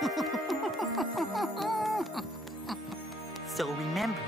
so remember,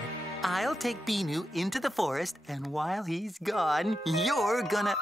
I'll take Binoo into the forest, and while he's gone, you're gonna.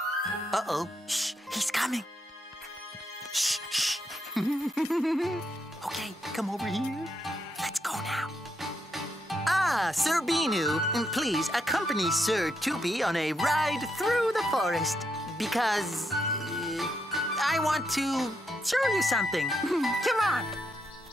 Uh oh. Shh, he's coming. Shh, shh. okay, come over here. Let's go now. Ah, Sir Binoo, please accompany Sir Toopy on a ride through the forest because I want to show you something. Come on.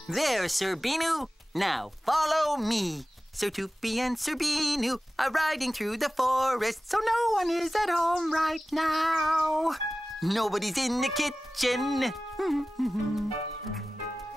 There, Sir Binoo. Now follow me. Toopy and Sir Binoo are riding through the forest, so no one is at home right now. Nobody's in the kitchen.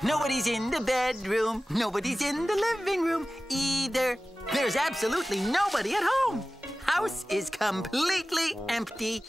Nobody's in the bedroom. Nobody's in the living room either. There's absolutely nobody at home. House is completely empty.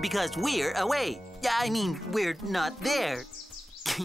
Because we're away. Yeah, I mean, we're not there.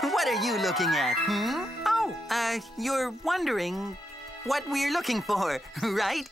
what are you looking at? Hmm? Oh, uh, you're wondering what we're looking for, right?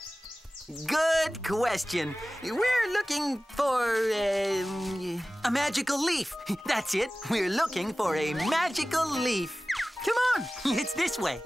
Good question. We're looking for um, a magical leaf. That's it. We're looking for a magical leaf. Come on, it's this way.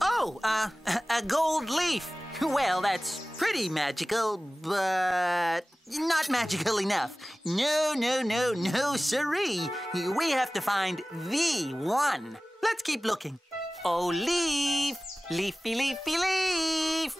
Oh, uh, a gold leaf. Well, that's pretty magical, but not magical enough. No, no, no, no, siree. We have to find the one. Let's keep looking. Oh, leaf, leafy, leafy, leaf.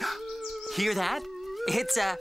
Hear that? It's a...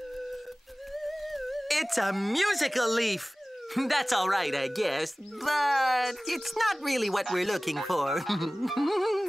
It's a musical leaf. That's all right, I guess, but it's not really what we're looking for.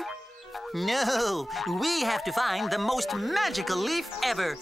no, we have to find the most magical leaf ever.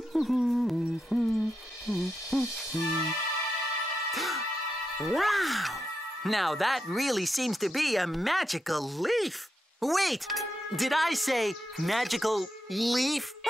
wow! Now that really seems to be a magical leaf. Wait, did I say magical leaf?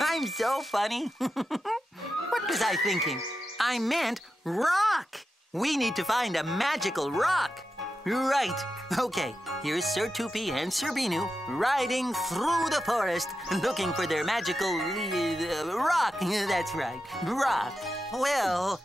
I'm so funny. what was I thinking? I meant rock. We need to find a magical rock. Right. Okay, here's Sir Toopy and Sir Binoo riding through the forest looking for their magical uh, rock. That's right, rock. Well,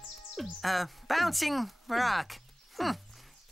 uh, bouncing rock. Hmm.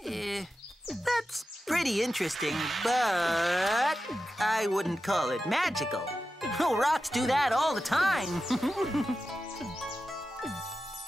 Uh, that's pretty interesting, but I wouldn't call it magical. Oh, rocks do that all the time.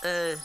uh,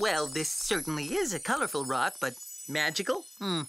well, this certainly is a colorful rock, but magical? Hmm.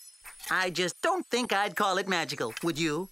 I just don't think I'd call it magical, would you?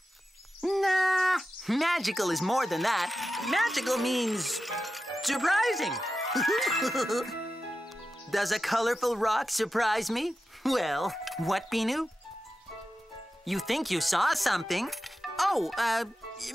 Nah, magical is more than that. Magical means surprising. Does a colorful rock surprise me? Well, what, Binoo? You think you saw something? Oh, uh,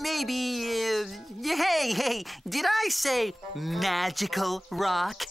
maybe. Uh, hey, hey, did I say magical rock?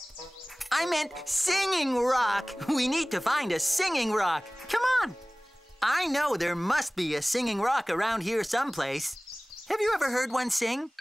I meant singing rock. We need to find a singing rock. Come on. I know there must be a singing rock around here someplace. Have you ever heard one sing?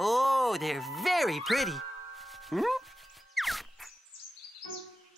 Oh, they're very pretty. Hmm?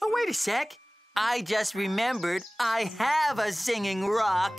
Oh, wait a sec. I just remembered I have a singing rock.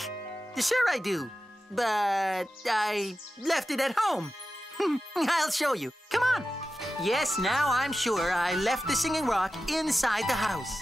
Sure I do, but I left it at home. I'll show you. Come on. Yes, now I'm sure I left the singing rock inside the house.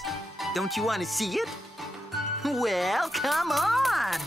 Don't you want to see it? Well, come on.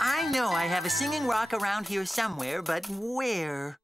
I know I have a singing rock around here somewhere, but where?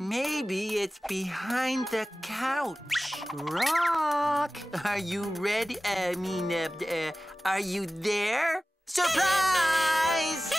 Maybe it's behind the couch. Rock, are you ready? I mean, uh, uh, are you there? Surprise!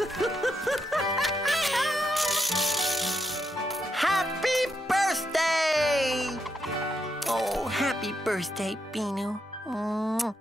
happy birthday! Oh, happy birthday, Binoo. Mm.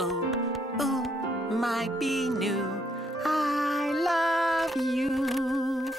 Ooh, ooh, my Binoo, I love you.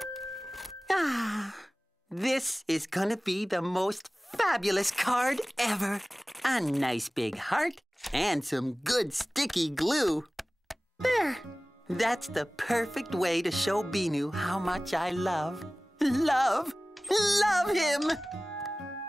Ah, this is gonna be the most fabulous card ever. A nice big heart and some good sticky glue. There. That's the perfect way to show Binoo how much I love, love, love him.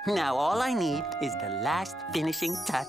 Now all I need is the last finishing touch.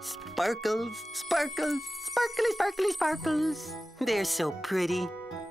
Sparkles, sparkles, sparkly, sparkly, sparkles. They're so pretty,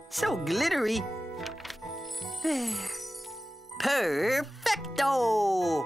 so glittery. There. Perfecto!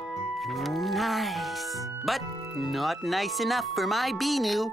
Nice. But not nice enough for my Binoo.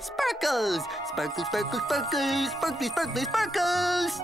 Sparkles! Sparkles, sparkles, sparkles, sparkly, sparkly, sparkles!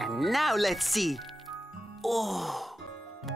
And now let's see. Oh,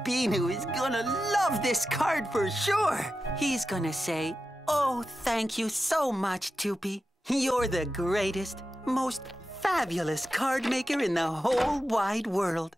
Binoo is gonna love this card for sure. He's gonna say, Oh, thank you so much, Toopy. You're the greatest, most fabulous card maker in the whole wide world.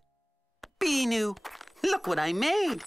Binoo, look what I made.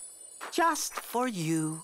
Just for you.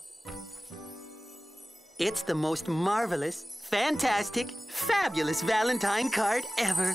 It's the most marvelous, fantastic, fabulous Valentine card ever.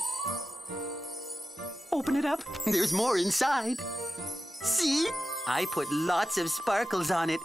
Open it up. There's more inside. See? I put lots of sparkles on it.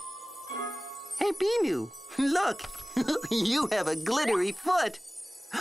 Hey, Binoo, look. you have a glittery foot.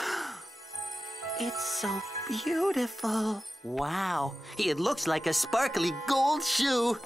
It's so beautiful. Wow, it looks like a sparkly gold shoe.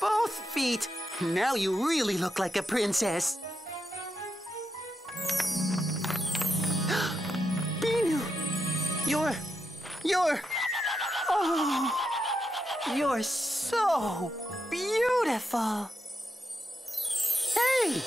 Both feet. Now you really look like a princess. Binoo, you're, you're, oh, you're so beautiful. Hey,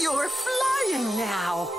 you're flying now.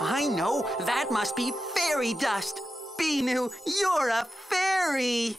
I know, that must be fairy dust. Binoo, you're a fairy.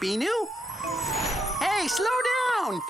Binoo? Hey, slow down.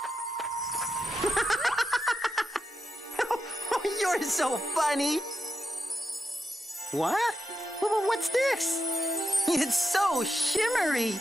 you're so funny. What? What's this? It's so shimmery.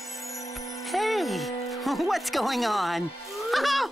Hey, what's going on? wow,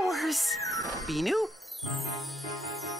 flowers. Binoo?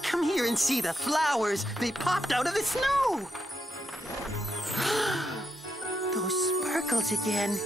Come here and see the flowers. They popped out of the snow. Those sparkles again.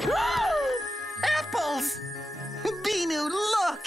Apples! Binoo, look!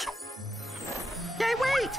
Hey, wait!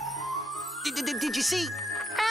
Did, you see?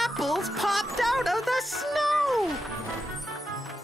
Apples popped out of the snow!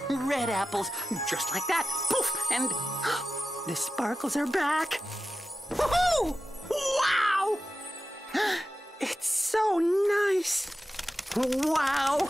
Red apples, just like that. Poof! And the sparkles are back. Woohoo! Wow! It's so nice. Wow!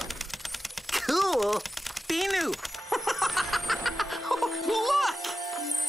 Cool! Binoo! Look!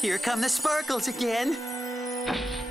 Here come the sparkles again.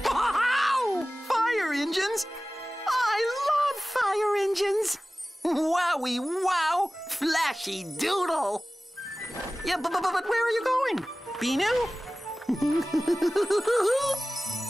Wow! Fire engines! I love fire engines! Wowie wow! Flashy doodle! Yeah, but, but, but where are you going? Binoo?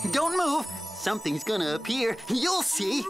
Don't move. Something's gonna appear. You'll see.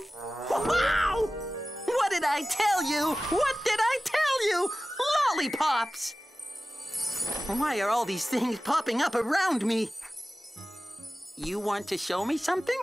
Wow! What did I tell you? What did I tell you? Lollipops! Why are all these things popping up around me? You want to show me something?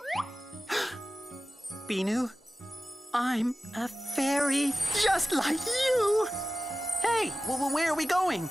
Binoo, I'm a fairy just like you. Hey, wh- where are we going?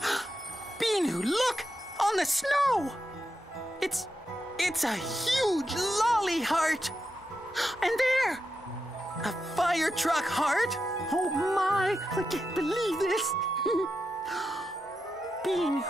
Binoo, look! On the snow! It's. it's a huge lolly heart! And there! A fire truck heart? Oh my! I can't believe this! Binoo,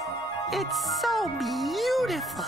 it's so beautiful!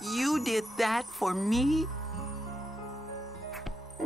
You did that for me?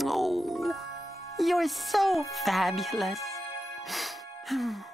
Oh, you're so fabulous. Hmm.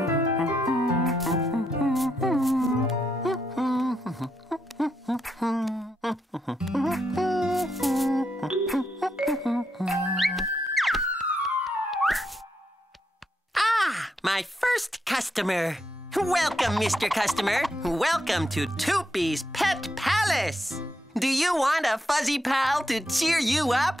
Customer. Welcome, Mr. Customer. Welcome to Toopy's Pet Palace. Do you want a fuzzy pal to cheer you up?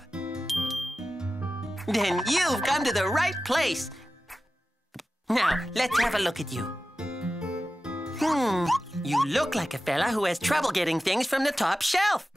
Then you've come to the right place. Now, let's have a look at you. Hmm, you look like a fella who has trouble getting things from the top shelf.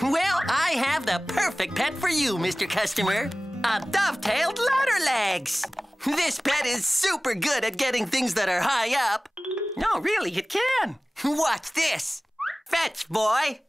Well, I have the perfect pet for you, Mr. Customer. A dovetailed ladder legs. This pet is super good at getting things that are high up. No, really, it can. Watch this. Fetch, boy.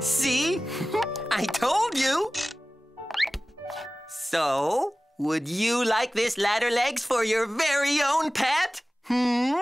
See? I told you. So, would you like this ladder legs for your very own pet? Hmm?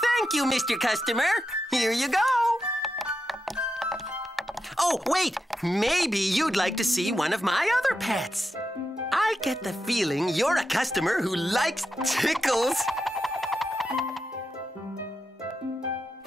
Thank you, Mr. Customer. Here you go. Oh, wait. Maybe you'd like to see one of my other pets. I get the feeling you're a customer who likes tickles.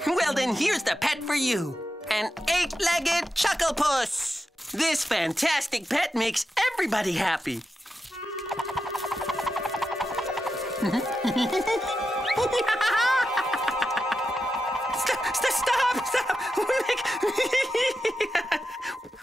Well, then here's the pet for you. An eight-legged chucklepuss. This fantastic pet makes everybody happy. stop, stop.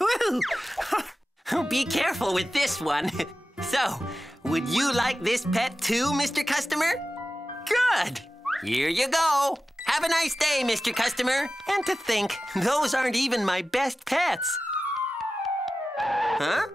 Woo. Be careful with this one. So, would you like this pet too, Mr. Customer? Good. Here you go. Have a nice day, Mr. Customer. And to think, those aren't even my best pets. Huh?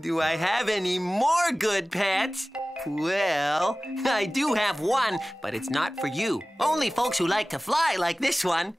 Do I have any more good pets? Well, I do have one, but it's not for you. Only folks who like to fly like this one.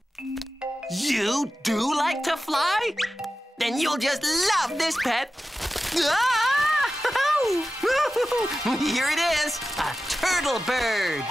You do like to fly? Then you'll just love this pet. Ah! Here it is, a turtle bird.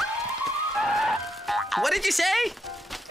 What did you say?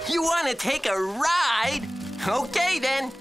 You want to take a ride? Okay, then.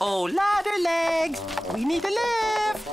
Oh, ladder legs, we need a lift.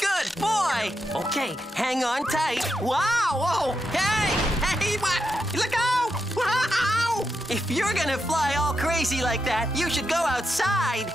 Good boy. Okay, hang on tight. Wow, whoa, hey, hey, what? Look out! Wow! If you're gonna fly all crazy like that, you should go outside.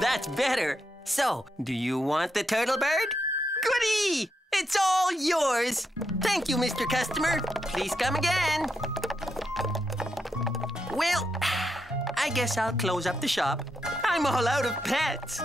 That's better. So, do you want the turtle bird? Goody! It's all yours. Thank you, Mr. Customer. Please come again. Well, I guess I'll close up the shop. I'm all out of pets.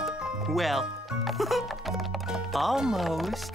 Well, almost.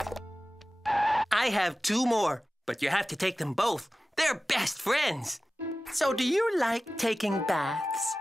I have two more, but you have to take them both. They're best friends. So do you like taking baths?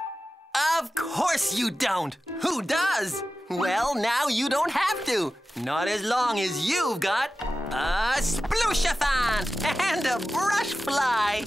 Of course you don't! Who does? Well, now you don't have to. Not as long as you've got a splooshathon and a brush fly.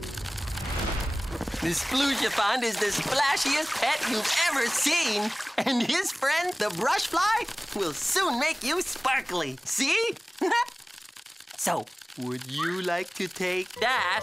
The splooshathon is the splashiest pet you've ever seen. And his friend, the brush fly, will soon make you sparkly. See? so, would you like to take that?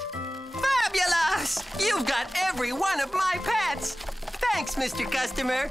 Fabulous! You've got every one of my pets! Thanks, Mr. Customer.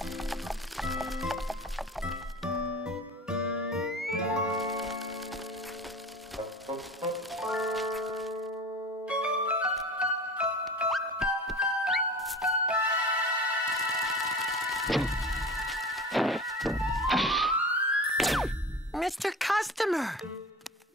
Mr. Customer,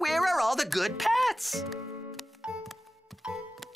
where are all the good pets?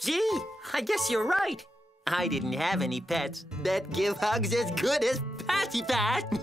Gee, I guess you're right. I didn't have any pets that give hugs as good as Patchy Patch.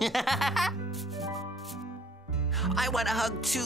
I want a hug too.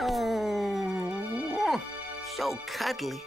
Oh, so cuddly.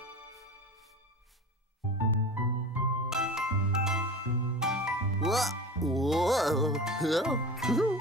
Whoa, whoa, whoa.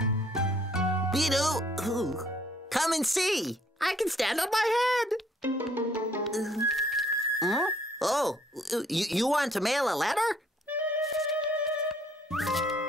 Beetle, come and see. I can stand on my head. Uh, Oh, you, you want to mail a letter?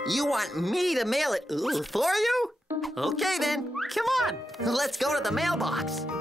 You want me to mail it for you? Okay then, come on, let's go to the mailbox.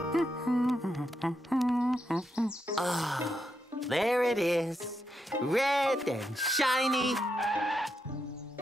oh, there it is, red and shiny.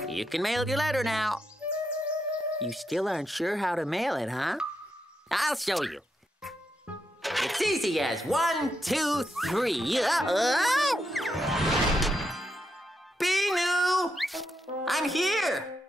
You can mail your letter now. You still aren't sure how to mail it, huh? I'll show you. It's easy as one, two, three. Uh, Binoo! I'm here!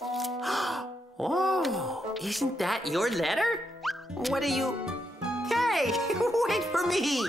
Oh, isn't that your letter? What are you... Hey, wait for me!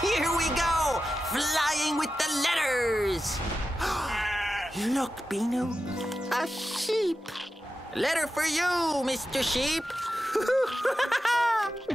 Here we go, flying with the letters! Look, Binoo, a sheep. Letter for you, Mr. Sheep.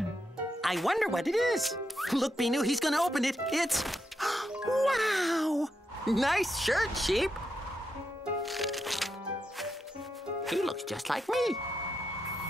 I wonder what it is. Look, Binoo, he's gonna open it. It's... wow! Nice shirt, Sheep. He looks just like me.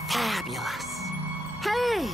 Fabulous. Hey,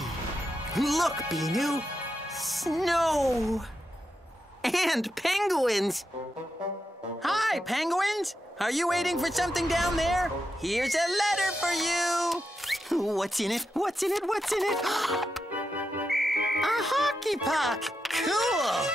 Look, Binoo. Snow. And penguins. Hi, penguins. Are you waiting for something down there? Here's a letter for you. What's in it? What's in it? What's in it? a hockey puck. Cool.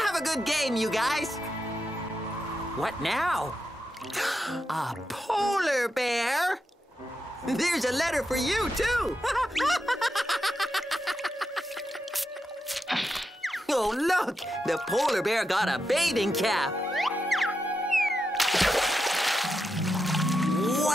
Have a good game, you guys. What now? A polar bear? There's a letter for you, too. oh, look! The polar bear got a bathing cap.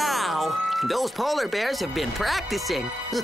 Wow! Those polar bears have been practicing. oh,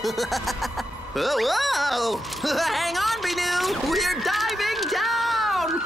whoa! Hang on, Binoo! We're diving down!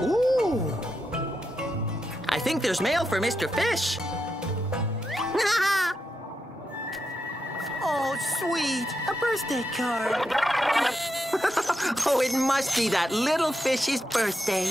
Ooh! I think there's mail for Mr. Fish. oh, sweet. A birthday card. Oh, it must be that little fish's birthday.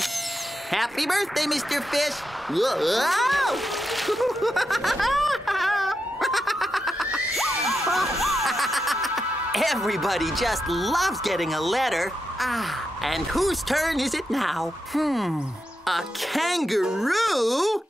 Happy birthday, Mr. Fish. Everybody just loves getting a letter. Ah, and whose turn is it now? Hmm, a kangaroo?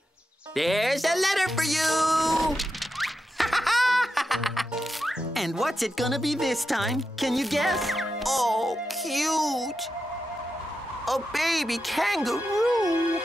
There's a letter for you. and what's it gonna be this time? Can you guess? Oh, cute. A baby kangaroo.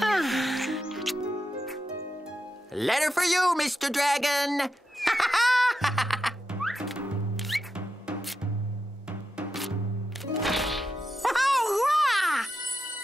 Letter for you, Mr. Dragon.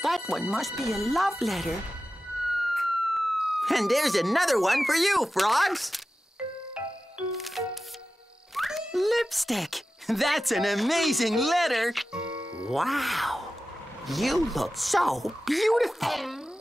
That one must be a love letter. And there's another one for you, frogs. Lipstick. That's an amazing letter. Wow. You look so beautiful.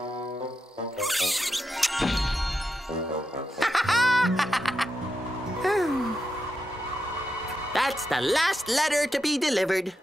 That's the last letter to be delivered.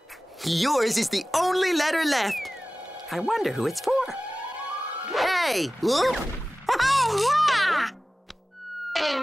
Yours is the only letter left. I wonder who it's for. Hey! Whoop. Oh,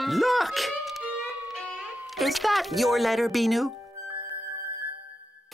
Look! Is that your letter, Binoo?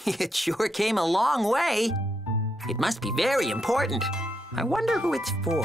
It sure came a long way. It must be very important. I wonder who it's for.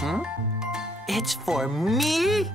Hmm? It's for me?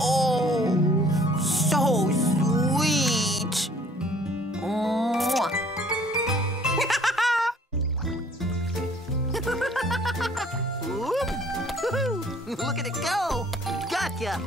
Oh, so sweet. Look at it go! Gotcha!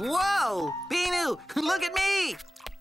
Whoa! Binoo, look at me!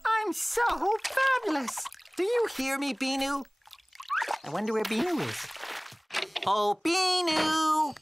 I'm so fabulous! Do you hear me, Binoo? I wonder where Binoo is. Oh, Binoo!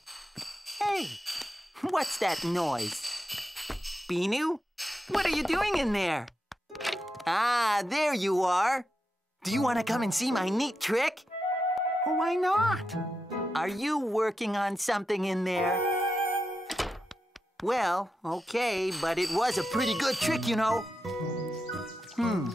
Hey, what's that noise? Binoo? What are you doing in there? Ah, there you are. Do you want to come and see my neat trick? Why not? Are you working on something in there? Well, okay, but it was a pretty good trick, you know. Hmm,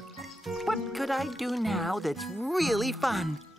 what could I do now that's really fun?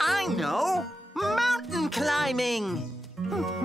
I know! Mountain climbing!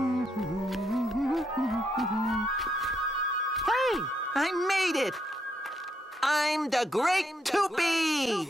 Hey, I made it! I'm the Great Toopy!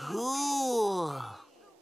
Cool.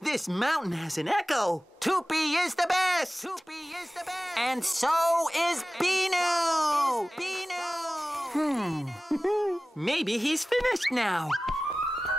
This mountain has an echo. Toopy is the best. Toopy is the best. And so is Binoo. Binoo. Hmm. Maybe he's finished now.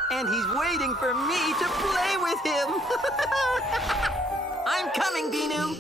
And he's waiting for me to play with him. I'm coming, Binoo.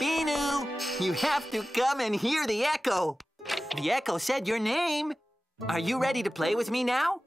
Binoo, you have to come and hear the echo. The echo said your name. Are you ready to play with me now?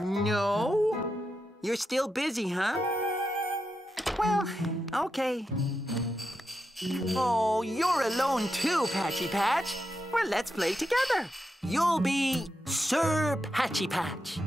No? You're still busy, huh? Well, okay. Oh, you're alone too, Patchy Patch. Well, let's play together. You'll be Sir Patchy Patch.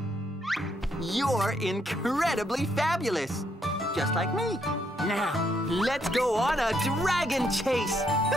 You're incredibly fabulous, just like me. Now, let's go on a dragon chase.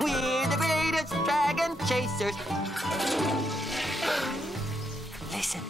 We're the greatest dragon chasers. Listen,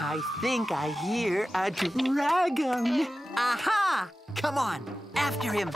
I think I hear a dragon. Aha! Come on, after him.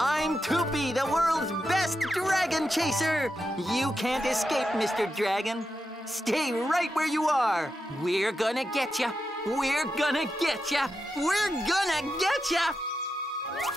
I'm Toopy, the world's best dragon chaser. You can't escape, Mr. Dragon. Stay right where you are. We're gonna get ya. We're gonna get ya. We're gonna get ya.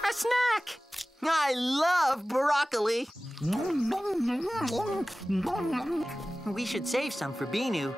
A snack. I love broccoli. We should save some for Binoo.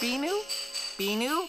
Binoo? Binoo?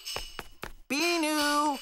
Binoo!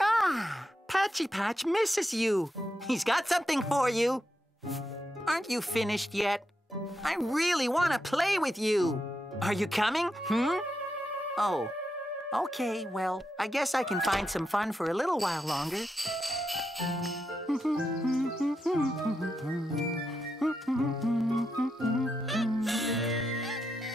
Ah! Patchy Patch misses you. He's got something for you. Aren't you finished yet? I really want to play with you. Are you coming? Hmm? Oh. Okay, well, I guess I can find some fun for a little while longer.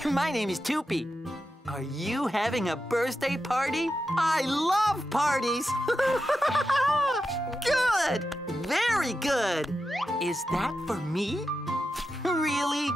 My name is Toopy. Are you having a birthday party? I love parties! good! Very good! Is that for me? Really?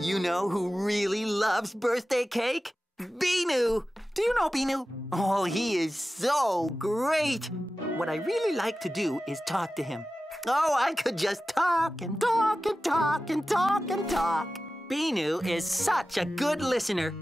you know who really loves birthday cake? Binoo! Do you know Binoo? Oh, he is so great! What I really like to do is talk to him. Oh, I could just talk and talk and talk and talk and talk. Binoo is such a good listener.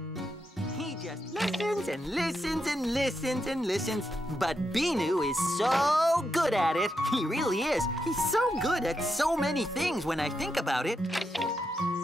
He just listens and listens and listens and listens. But Binoo is so good at it. He really is. He's so good at so many things when I think about it.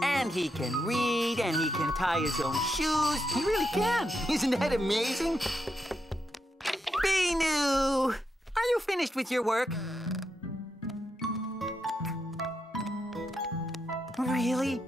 And he can read and he can tie his own shoes. He really can. Isn't that amazing? Binoo! Are you finished with your work? Really?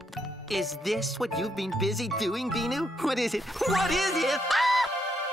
Is this what you've been busy doing, Binoo? What is it? What is it? Ah!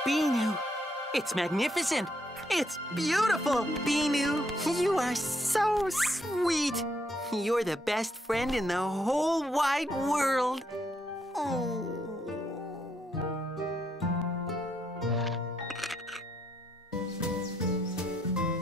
Binoo, it's magnificent. It's beautiful. Binoo, you are so sweet. You're the best friend in the whole wide world. Oh.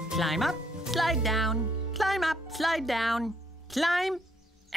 Climb up, slide down. Climb up, slide down. Climb,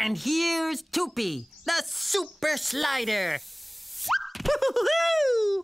and here's Toopy, the super slider.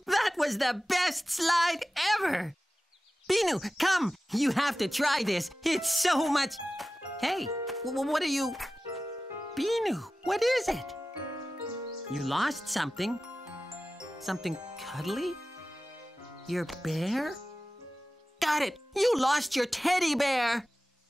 that was the best slide ever. Binoo, come. You have to try this. It's so much. Hey, what are you? Binoo, what is it? You lost something? Something cuddly? Your bear? Got it! You lost your teddy bear!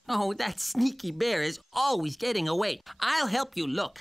Oh, that sneaky bear is always getting away. I'll help you look.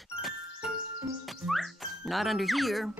Not under here.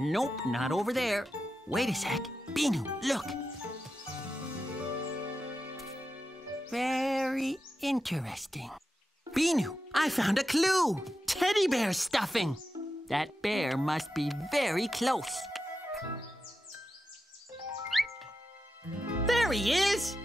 Nope, not over there. Wait a sec. Binoo, look. Very interesting. Binoo, I found a clue. Teddy bear stuffing. That bear must be very close. There he is!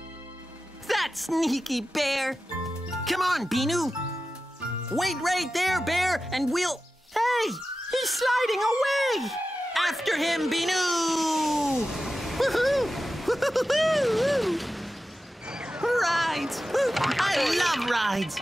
That sneaky bear! Come on, Binoo! Wait right there, bear, and we'll... Hey! He's sliding away! After him, Binoo! Rides! I love rides!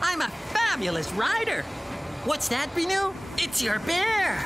I'm a fabulous rider! What's that, Binoo? It's your bear!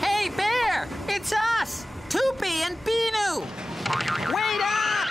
Hey, bear! It's us! Toopy and Binoo! Wait up!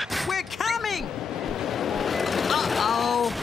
Uh-oh!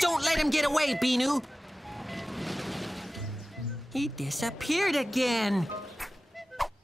Don't let him get away, Binoo! He disappeared again!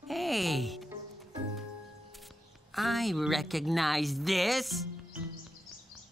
Hey! I recognize this!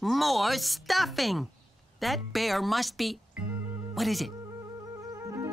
More stuffing! That bear must be... What is it?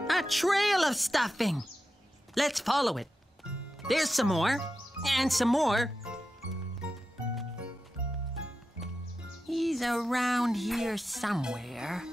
A trail of stuffing! Let's follow it. There's some more, and some more. He's around here somewhere.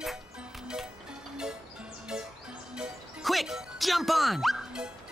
Quick, jump on!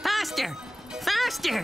Faster! Faster!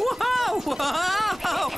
Whoa! Whoa!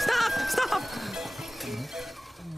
stop! Stop!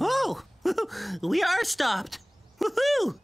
Oh! we are stopped! Woohoo!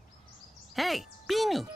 Hey, Binoo,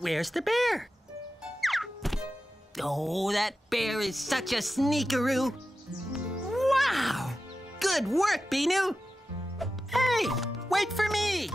where's the bear? Oh, that bear is such a sneakeroo. Wow! Good work, Binoo. Hey, wait for me.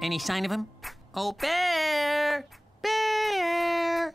Any sign of him? Oh, bear! Bear!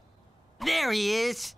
There he is.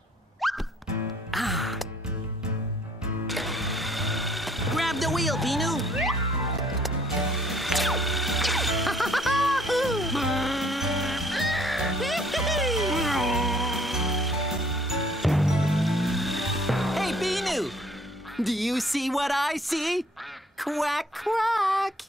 You see what I see? Quack, quack!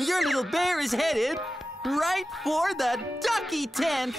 Your little bear is headed right for the ducky tent.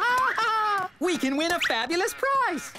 we can win a fabulous prize.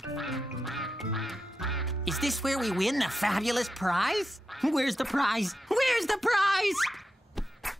Is this where we win the fabulous prize? Where's the prize? Where's the prize?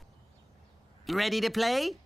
Ready to play?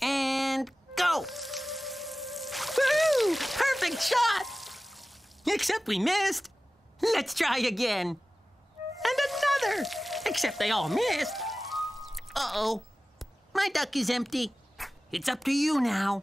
And go! Perfect shot! Except we missed. Let's try again. And another! Except they all missed. Uh-oh. My duck is empty. It's up to you now.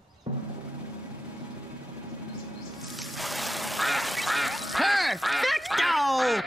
Perfecto!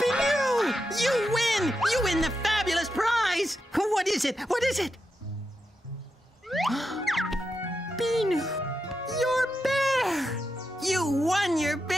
Binoo! You win! You win the fabulous prize! What is it? What is it? Binoo! Your bear! You won your bear!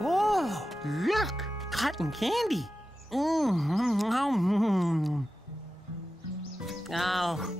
Oh, look! Cotton candy. Mm. Oh,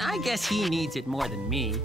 I guess he needs it more than me.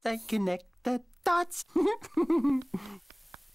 I connect dots.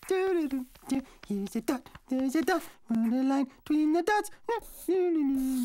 Here's a dot, there's a dot, put a line between the dots.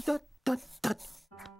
Dot, dot, dot.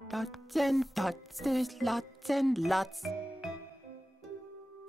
Dots and dots, there's lots and lots.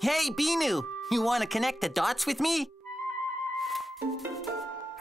Hey, Binoo, you want to connect the dots with me?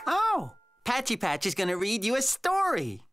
Oh, Patchy Patch is going to read you a story.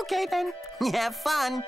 Okay, then. Have fun.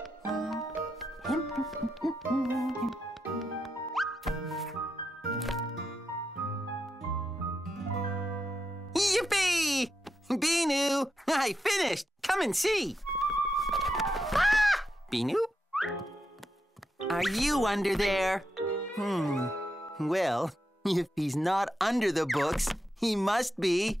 under the books, he must be.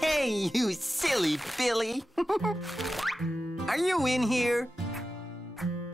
Hey, you silly Billy! Are you in here?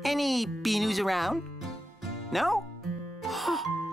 Any Binoos around? No?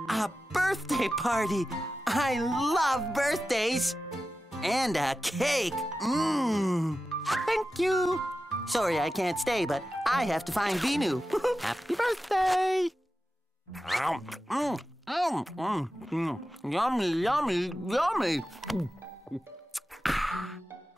a birthday party! I love birthdays! And a cake! Mmm! Thank you! Sorry I can't stay, but I have to find Binoo. Happy birthday! Mm, mm, mm, mm. Yummy, yummy, yummy!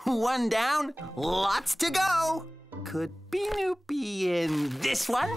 One down, lots to go. Could Binoo be in this one?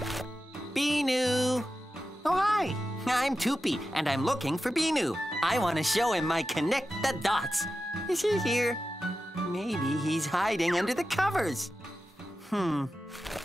Binoo. Oh, hi. I'm Toopy, and I'm looking for Binoo. I want to show him my connect the dots. Is he here? Maybe he's hiding under the covers. Hmm.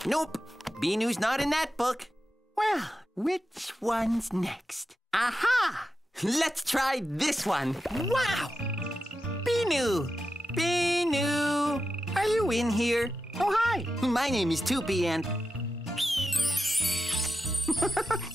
Nope. Binoo's not in that book. Well, which one's next? Aha! Let's try this one. Wow! Binoo! Binoo! Are you in here? Oh, hi. My name is Toopy and...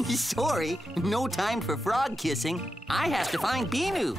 Sorry, no time for frog kissing. I have to find Binoo.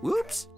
Whoops.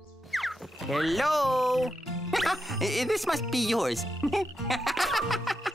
Hello? this must be yours.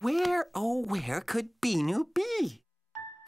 where, oh, where could Binoo be?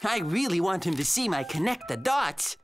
I really want him to see my connect the dots.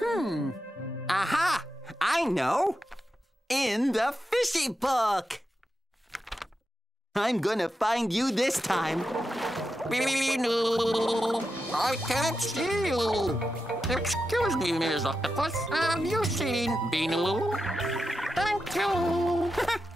Hmm. Aha! I know! In the fishy book! I'm gonna find you this time. Binoo, I can't see you. Excuse me, Ms. Octopus. Have you seen Binoo? Thank you.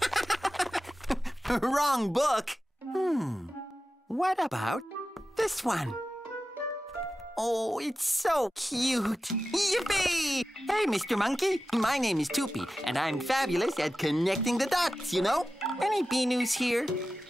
Wrong book. Hmm. What about this one? Oh, it's so cute. Yippee! Hey, Mr. Monkey. My name is Toopy, and I'm fabulous at connecting the dots, you know? Any Binoos here?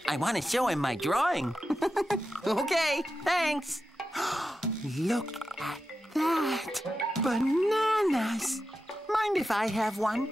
I want to show him my drawing. okay, thanks. Look at that. Bananas. Mind if I have one?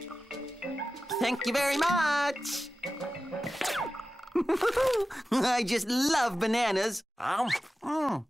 Thank you very much. I just love bananas. Um, mm.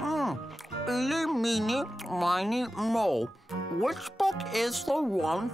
Mm. Eeny, miny, mo. Which book is the one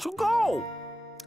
to go?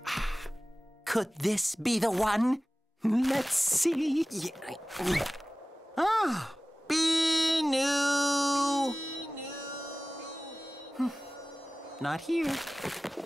Could this be the one? Let's see. Ah, Binoo. Not here.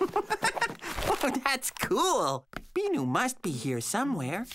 oh, that's cool. Binoo must be here somewhere.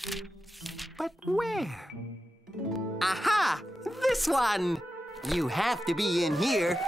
But where? Aha! This one! You have to be in here.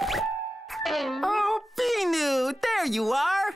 Oh, Binoo, there you are!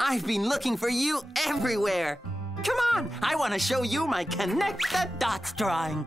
I've been looking for you everywhere. Come on, I want to show you my connect the dots drawing.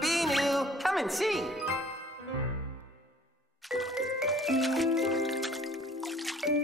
Binoo, come and see.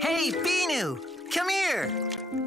Hey, Binoo, come here.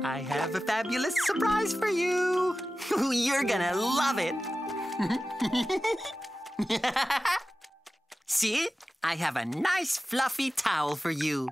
I have a fabulous surprise for you. You're gonna love it. See? I have a nice fluffy towel for you.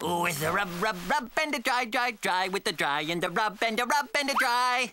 With the rub, rub, rub, and the dry, dry, dry, with the dry and the rub and the rub and the dry.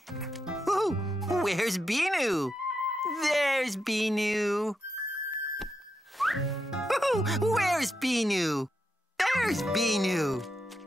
Ooh, where's Binoo? There's Binoo. Where's Binoo? There's Binoo.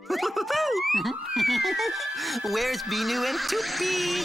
where's Binoo and Toopy?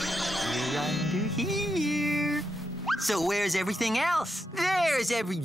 They're under here. So where's everything else? There's every...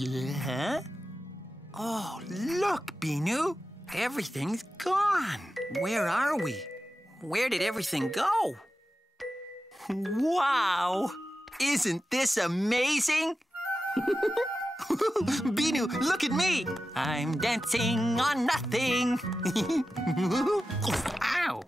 Huh? Oh, look, Binoo. Everything's gone. Where are we? Where did everything go? Wow! Isn't this amazing? Binoo, look at me! I'm dancing on nothing. Ow!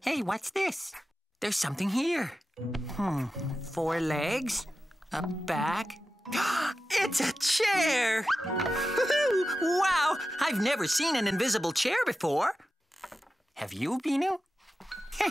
Hey, what's this? There's something here. Hmm, four legs, a back. It's a chair! wow, I've never seen an invisible chair before. Have you, Binoo?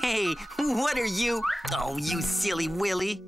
Hey, what are you? Oh, you silly Willy.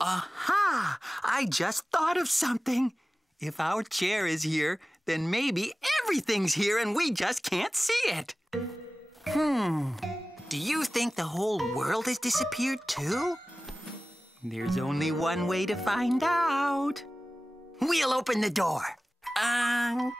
Aha! I just thought of something. If our chair is here, then maybe everything's here and we just can't see it. Hmm. Do you think the whole world has disappeared too? There's only one way to find out. We'll open the door. Um.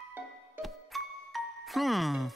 Hmm.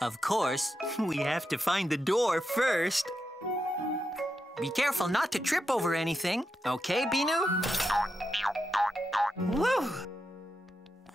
Of course, we have to find the door first. Be careful not to trip over anything. Okay, Binoo? Woo!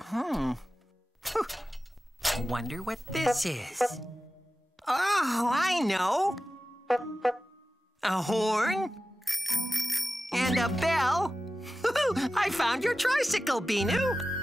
Hmm. Whew. Wonder what this is. Oh, I know. A horn and a bell. I found your tricycle, Binoo.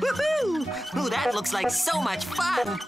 Woohoo! Ooh, that looks like so much fun.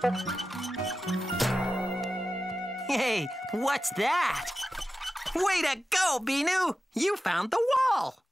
Hey, what's that? Way to go, Binoo! You found the wall.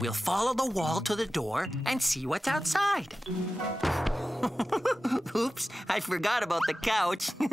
We'll follow the wall to the door and see what's outside. Oops, I forgot about the couch.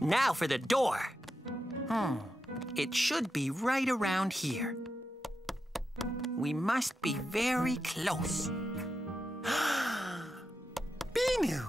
Now for the door. Hmm, it should be right around here. We must be very close. Binoo!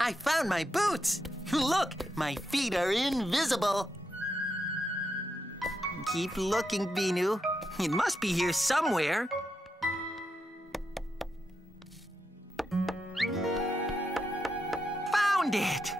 I found my boots! Look, my feet are invisible. Keep looking, Binoo. It must be here somewhere. Found it!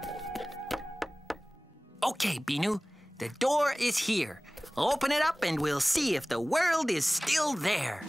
Okay, Binoo, the door is here. Open it up and we'll see if the world is still there.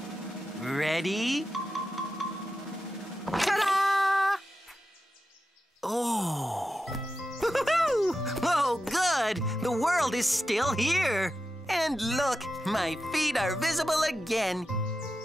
Ready? Ta-da! Oh. oh, good. The world is still here. And look, my feet are visible again.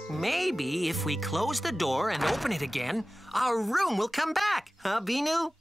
Maybe if we close the door and open it again, our room will come back, huh, Binoo?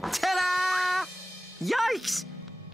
Ta-da! Yikes!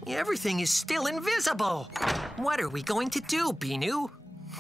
Everything is still invisible. What are we going to do, Binoo?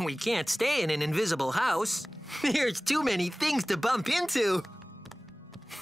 We can't stay in an invisible house. There's too many things to bump into.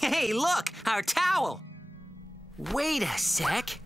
Hey, look, our towel. Wait a sec.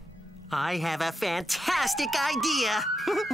I have a fantastic idea.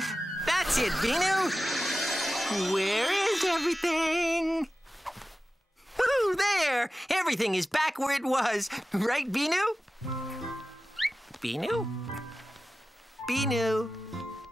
That's it, Binoo. Where is everything? Ooh, there! Everything is back where it was. Right, Binoo? Binoo? Binoo?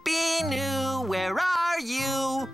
Binoo, where are you?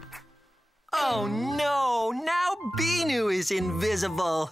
Oh no, now Binoo is invisible.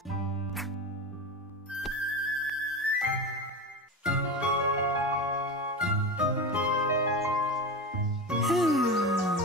Hmm.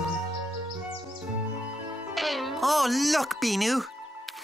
Oh, look, Binoo.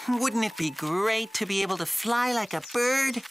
Wouldn't it be great to be able to fly like a bird?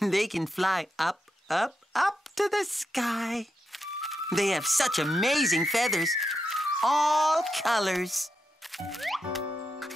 They can fly up, up, up to the sky. They have such amazing feathers, all colors.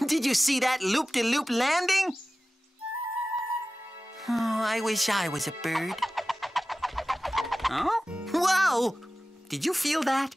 Did you see that loop-de-loop landing? Oh, I wish I was a bird. Oh? Wow! Did you feel that?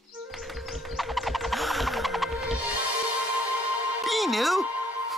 Binoo,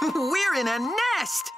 we're in a nest!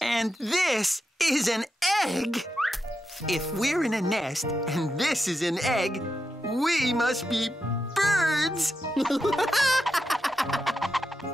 And this is an egg! If we're in a nest and this is an egg, we must be birds!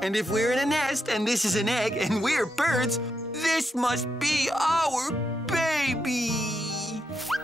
and if we're in a nest and this is an egg and we're birds, this must be our baby!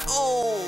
Oh!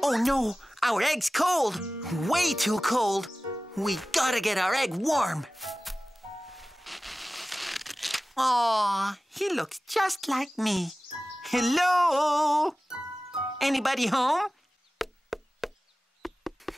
Oh no, our egg's cold! Way too cold! We gotta get our egg warm! Aw, he looks just like me. Hello? Anybody home?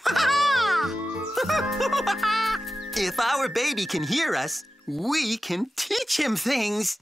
if our baby can hear us, we can teach him things.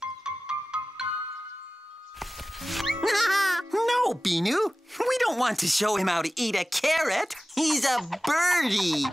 no, Binoo. We don't want to show him how to eat a carrot. He's a birdie.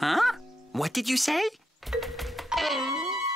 Huh? What did you say?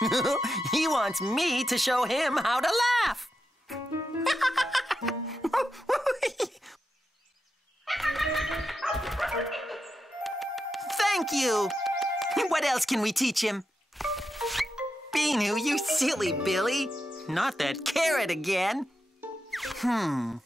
he wants me to show him how to laugh. Thank you. What else can we teach him? Binoo, you silly Billy. Not that carrot again. Hmm.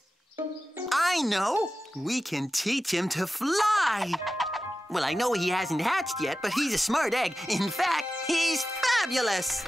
I know. We can teach him to fly. Well, I know he hasn't hatched yet, but he's a smart egg. In fact, he's fabulous.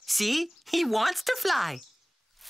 See, he wants to fly.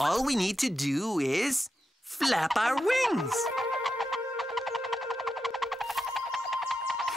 All we need to do is flap our wings.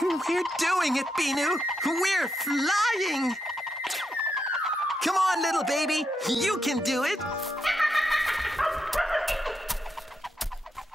We're doing it, Binoo. We're flying. Come on, little baby. You can do it.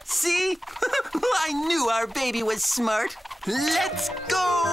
See? I knew our baby was smart. Let's go!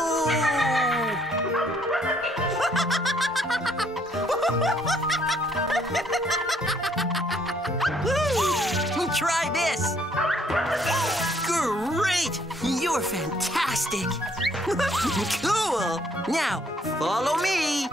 Try this. Great! You're fantastic. cool. Now, follow me.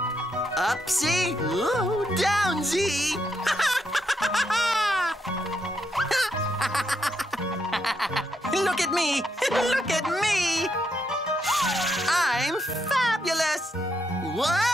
Upsy, ooh, downsy. Look at me! Look at me! I'm fabulous! Whoa!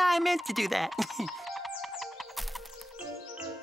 I meant to do that.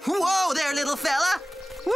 Whoa there, little fella! Woo.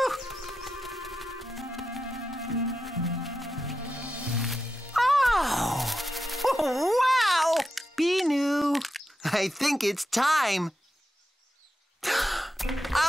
Oh! Wow! Binoo! I think it's time.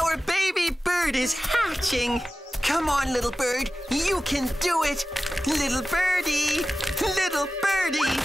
Our baby bird is hatching. Come on, little bird. You can do it. Little birdie. Little birdie.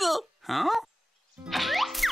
Little. Huh?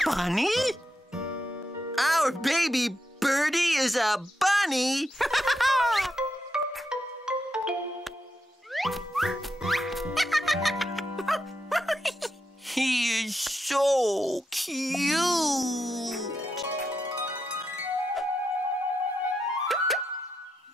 Bunny? Our baby birdie is a bunny. he is so cute.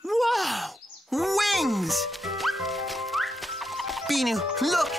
Wow! Wings! Binoo, look!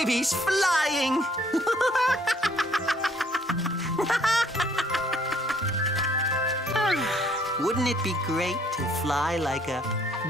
Baby's flying! Wouldn't it be great to fly like a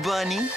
bunny?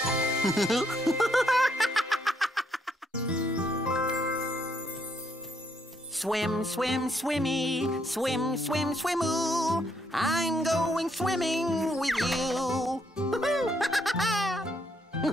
swim, swim, swimmy, swim, swim, swimmoo. I'm going swimming with you.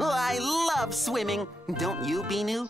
I love swimming, don't you, Binoo?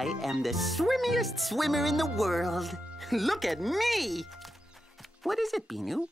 I am the swimmiest swimmer in the world. Look at me! What is it, Binoo?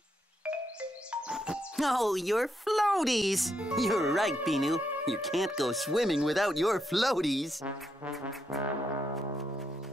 Oh, your floaties! You're right, Binoo. You can't go swimming without your floaties.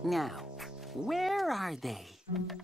Now, where are they?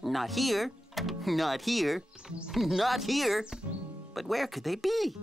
Not here, not here, not here. But where could they be?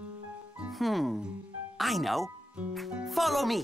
Hmm, I know. Follow me.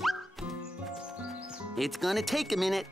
It's gonna take a minute.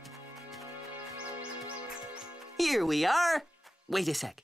Here we are. Wait a sec.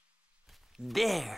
There.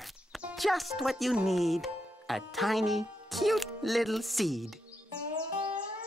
Just what you need. A tiny, cute little seed.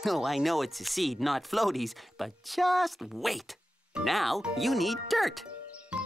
Oh, I know it's a seed, not floaties, but just wait. Now you need dirt.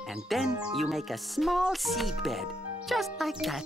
And then you make a small seed bed, just like that.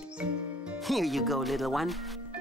Here you go, little one.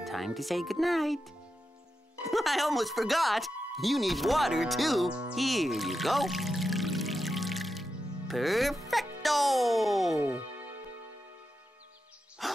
Time to say goodnight. I almost forgot. You need water, too. Here you go. Perfecto!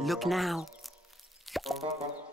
Look now.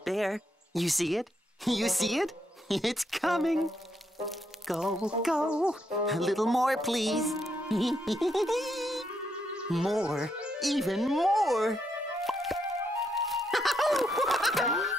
There, you see it? You see it? It's coming. Go, go. A little more, please. more, even more.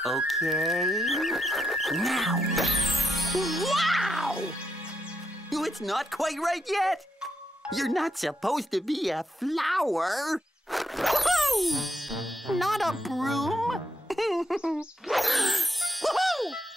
Okay. Now. Wow! It's not quite right yet. You're not supposed to be a flower. Not a broom.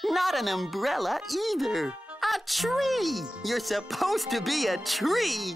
Not an umbrella either. A tree. You're supposed to be a tree.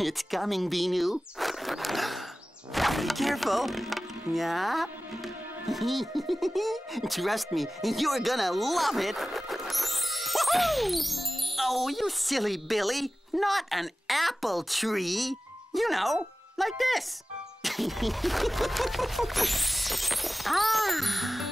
It's coming, Binoo. Be careful. Yeah. Trust me, you're gonna love it. Oh, you silly Billy. Not an apple tree. You know, like this. ah,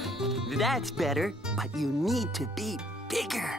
that's better, but you need to be bigger.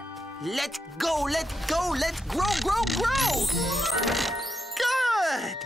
Let's go, let's go, let's grow, grow, grow! Good!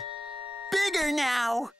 Bigger now!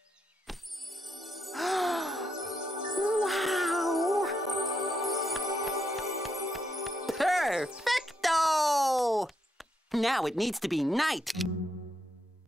wow! Perfecto! Now it needs to be night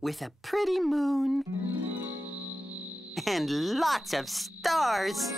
with a pretty moon and lots of stars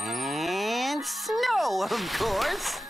and snow, of course.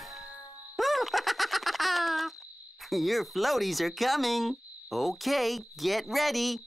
Your floaties are coming. Okay, get ready.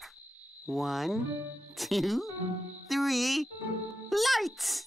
One, two, three, lights!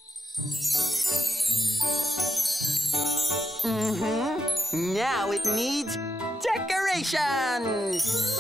Mm-hmm. Now it needs decorations!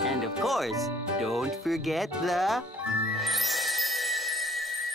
And of course, don't forget the...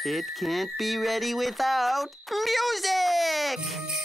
It can't be ready without music!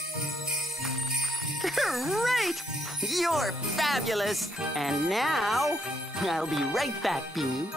Great! You're fabulous! And now, I'll be right back, Binoo.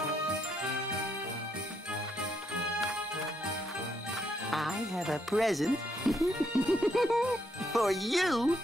I have a present for you.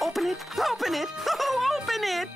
Open it, open it, open it!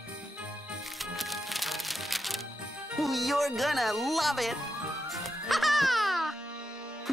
You're gonna love it!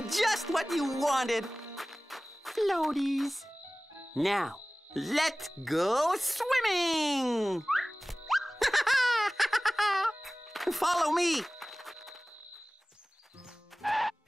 Just what you wanted! Floaties. Now, let's go swimming! Follow me!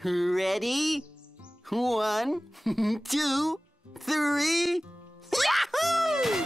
Ready? One, two, three. Yahoo!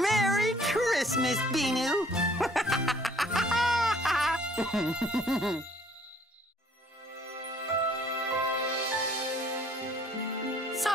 Merry Christmas, Binoo!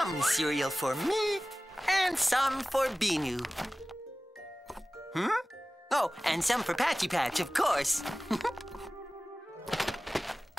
some cereal for me and some for Binoo. Hmm? Oh, and some for Patchy Patch, of course.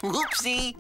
Whoopsie.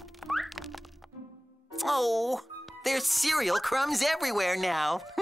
Oh, there's cereal crumbs everywhere now.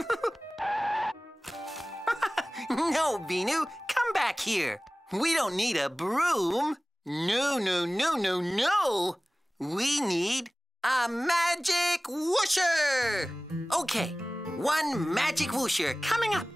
no, Binoo, come back here. We don't need a broom. No, no, no, no, no. We need a magic whoosher. Okay, one magic whoosher coming up.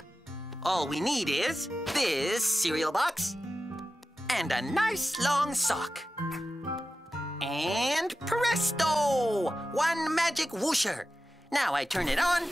All we need is this cereal box and a nice long sock. And presto! One magic whoosher. Now I turn it on.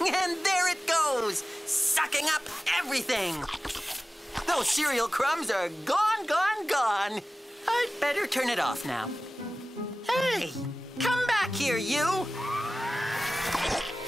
And there it goes, sucking up everything. Those cereal crumbs are gone, gone, gone. I'd better turn it off now. Hey, come back here, you.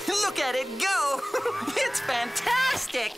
Look at it go. it's fantastic.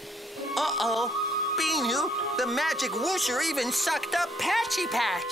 Uh-oh. Binoo, the magic whoosher even sucked up Patchy Patch.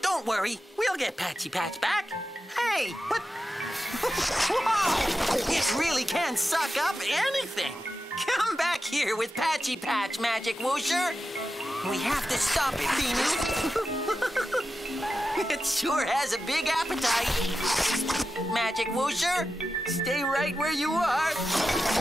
Don't worry, we'll get Patchy Patch back. Hey, what? Whoa! It really can suck up anything. Come back here with Patchy Patch, Magic Whoosher. We have to stop it, Binoo. it sure has a big appetite. Magic Whoosher, stay right where you are.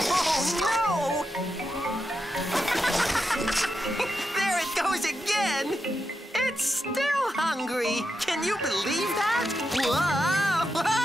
Oh, no! there it goes again. It's still hungry. Can you believe that? Whoa!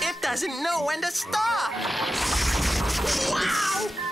It doesn't know when to stop. Wow!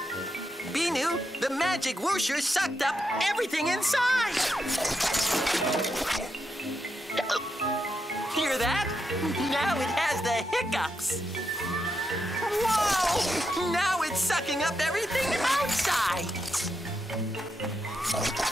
Binoo, the magic whoosher sucked up everything inside. Hear that? Now it has the hiccups. Whoa! Now it's sucking up everything outside.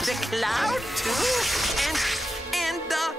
The cloud, too? And, and the,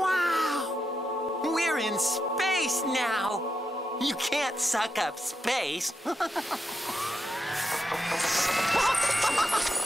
wow! We're in space now. You can't suck up space.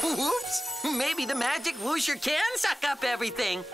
Oops! Maybe the magic whoosher can suck up everything.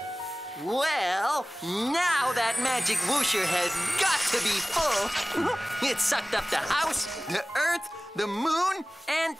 Well, now that magic whoosher has got to be full. it sucked up the house, the earth, the moon, and...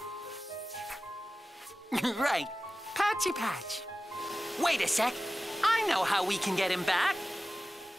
right, Patchy Patch. Wait a sec. I know how we can get him back.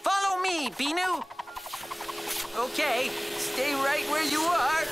Follow me, Binoo. Okay, stay right where you are.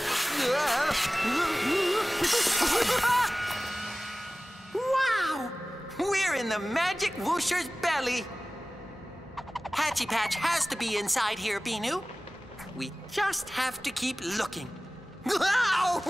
wow! We're in the magic whoosher's belly. Patchy Patch has to be inside here, Binoo. We just have to keep looking. Wow!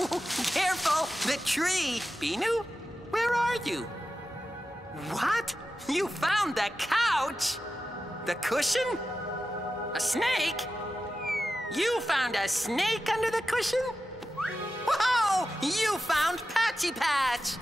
Careful, the tree. Binoo, where are you? What? You found the couch? The cushion? A snake? You found a snake under the cushion? Whoa! You found Patchy Patch!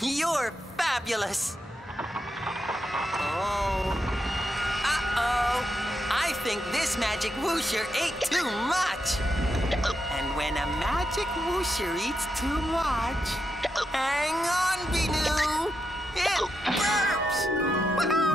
You're fabulous! Oh. Uh-oh. I think this magic whoosher ate too much. And when a magic whoosher eats too much, hang on, Binoo! It burps!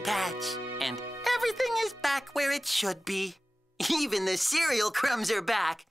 Patch. And everything is back where it should be. Even the cereal crumbs are back.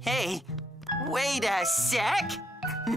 Hey, wait a sec.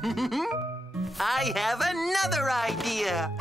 I have another idea.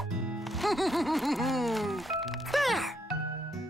there.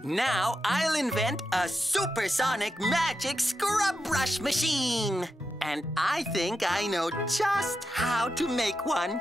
Now I'll invent a supersonic magic scrub brush machine. And I think I know just how to make one.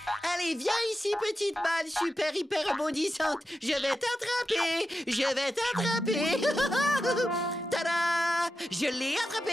Allez, viens ici, petite balle super hyper rebondissante. Je vais t'attraper. Je vais t'attraper. Tada! Je l'ai attrapé.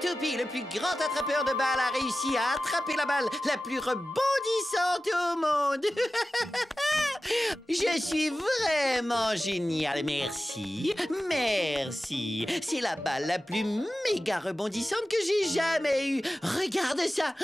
Toupie, le plus grand attrapeur de balles, a réussi à attraper la balle la plus rebondissante au monde. Je suis vraiment génial, merci. Merci. C'est la balle la plus méga rebondissante que j'ai jamais eue. Regarde ça.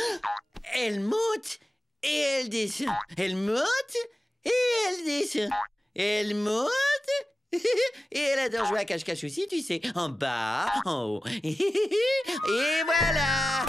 Elle monte et elle descend. Elle monte et elle descend. Elle monte et elle adore jouer à cache-cache aussi, tu sais. En bas, en haut. Et voilà.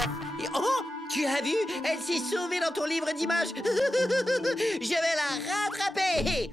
Oh, tu as vu Elle s'est sauvée dans ton livre d'images. Je vais la rattraper.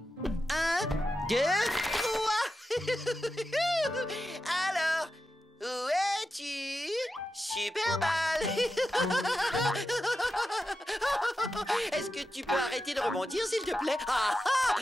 Un, deux, trois. Alors, où es-tu? Super balle. Est-ce que tu peux arrêter de rebondir, s'il te plaît? Ah ah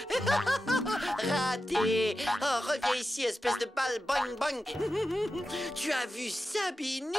Raté Oh, reviens ici, espèce de balle, bang, bang Tu as vu ça, Binou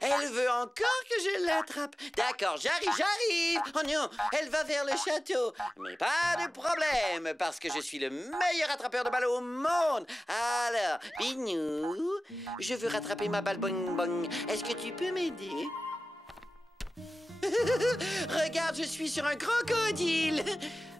Elle veut encore que je l'attrape. D'accord, j'arrive, j'arrive Oh non, elle va vers le château. Mais pas de problème, parce que je suis le meilleur attrapeur de balles au monde. Alors, Binou, je veux rattraper ma balle, bang, bang. Est-ce que tu peux m'aider? Regarde, je suis sur un crocodile.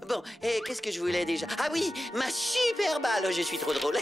Bon, qu'est-ce que je voulais déjà? Ah oui, ma super balle. Oh, je suis trop drôle.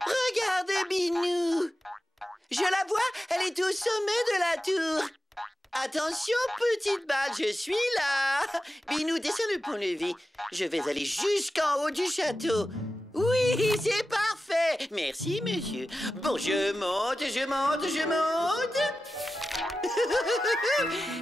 Regarde, Binou. Je la vois, elle est au sommet de la tour. Attention, petite balle, je suis là. Binou, descends le pont-levis. Je vais aller jusqu'en haut du château. Oui, c'est parfait. Merci, monsieur. Bon, je monte, je monte, je monte.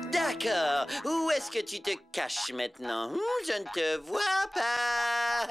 D'accord. Où est-ce que tu te caches maintenant? Hmm, Je ne te vois pas.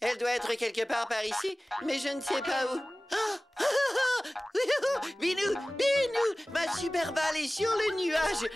Elle doit être quelque part par ici, mais je ne sais pas où. Binou, Binou, ma super balle est sur le nuage.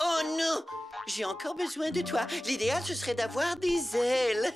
Oh, oh non, j'ai encore besoin de toi. L'idéal, ce serait d'avoir des ailes.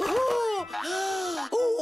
Oh! Oh!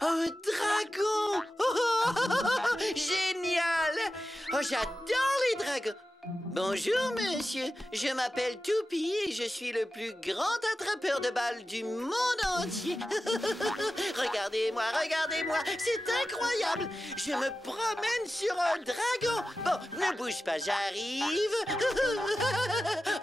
Un dragon! Oh, génial! Oh, j'adore les dragons! Bonjour, monsieur. Je m'appelle Toupi et je suis le plus grand attrapeur de balles du monde entier. regardez-moi, regardez-moi, c'est incroyable. Je me promène sur un dragon. Bon, ne bouge pas, j'arrive.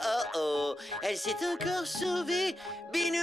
oh oh, elle s'est encore sauvée. Binou,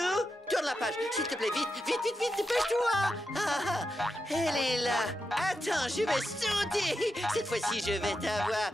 tourne la page, s'il te plaît, vite, vite, vite, vite, dépêche-toi. Ah, elle est là. Attends, je vais sauter. Cette fois-ci, je vais t'avoir.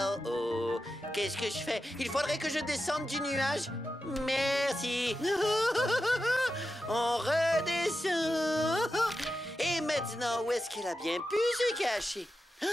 oh oh, qu'est-ce que je fais? Il faudrait que je descende du nuage. Merci. On redescend. Et maintenant, où est-ce qu'elle a bien pu se cacher?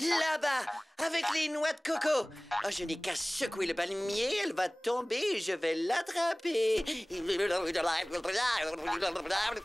Là-bas, avec les noix de coco. Oh, je n'ai qu'à secouer le palmier, elle va tomber et je vais l'attraper.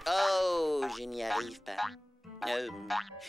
Oh, je n'y arrive pas. Euh,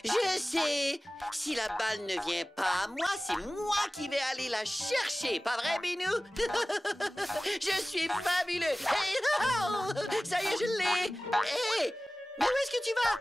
je sais. Si la balle ne vient pas à moi, c'est moi qui vais aller la chercher. Pas vrai, Binou? je suis fabuleux. Hey, ça y est, je l'ai. Hé, mais où est-ce que tu vas?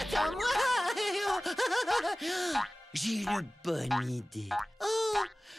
Attends-moi. Hey. J'ai une bonne idée. Oh,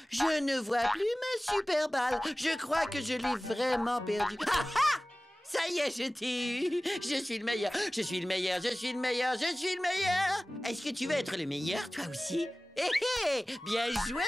je ne vois plus ma super balle. Je crois que je l'ai vraiment perdue. Ça y est, je t'ai eu. Je suis le meilleur. Je suis le meilleur. Je suis le meilleur. Je suis le meilleur. Est-ce que tu veux être le meilleur, toi aussi? Hé hé! Bien joué!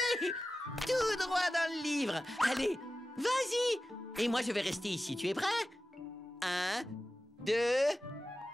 Tout droit dans le livre. Allez, vas-y. Et moi, je vais rester ici. Tu es prêt? Un, deux,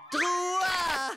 trois.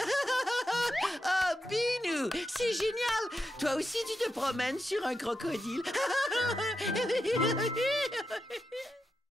oh, Binou, c'est génial. Toi aussi, tu te promènes sur un crocodile.